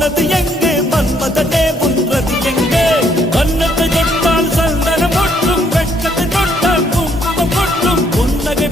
மனது எங்கே? மன்மதனே உன்றது எங்கே? கண்ணத்தை தொட்டால் சந்தனம் ஒட்டும் வெட்கத்தை தொட்டால் குங்குமம் ஒட்டும் புன்னகை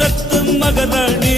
புறத்து மகராணி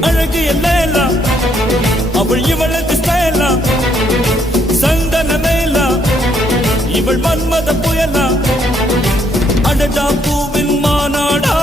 அழகு எல்லாம் அவள் இவளது ஸ்டைலாம் சந்தன மேலாம் இவள் மன்மத புயலாம். அடடா பூவின் மாநாடா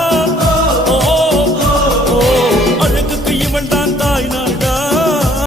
அழகுக்கு இவள் தான் தாய்